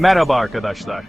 Merhaba arkadaşlar.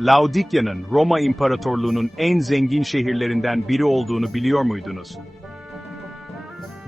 Laodikya'nın Roma İmparatorluğu'nun en zengin şehirlerinden biri olduğunu biliyor muydunuz?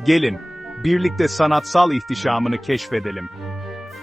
Gelin, birlikte sanatsal ihtişamını keşfedelim.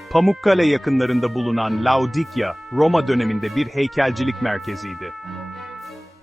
Pamukkale yakınlarında bulunan Laodikya, Roma döneminde bir heykelcilik merkeziydi.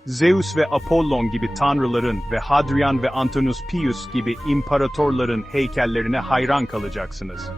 Zeus ve Apollon gibi tanrıların ve Hadrian ve Antonius Pius gibi imparatorların heykellerine hayran kalacaksınız.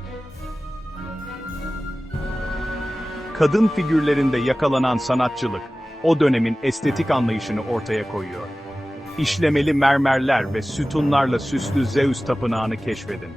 Kadın figürlerinde yakalanan sanatçılık, o dönemin estetik anlayışını ortaya koyuyor. İşlemeli mermerler ve sütunlarla süslü Zeus tapınağını keşfedin.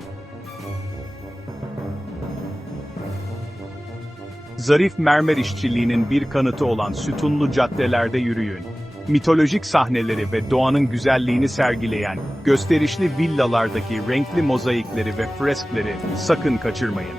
Zarif mermer işçiliğinin bir kanıtı olan sütunlu caddelerde yürüyün. Mitolojik sahneleri ve doğanın güzelliğini sergileyen, gösterişli villalardaki renkli mozaikleri ve freskleri sakın kaçırmayın.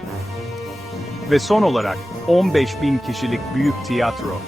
Ve son olarak, 15 bin kişilik büyük tiyatro.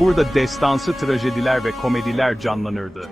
Burada destansı trajediler ve komediler canlanırdı.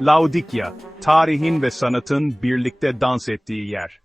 Laodikya, tarihin ve sanatın birlikte dans ettiği yer.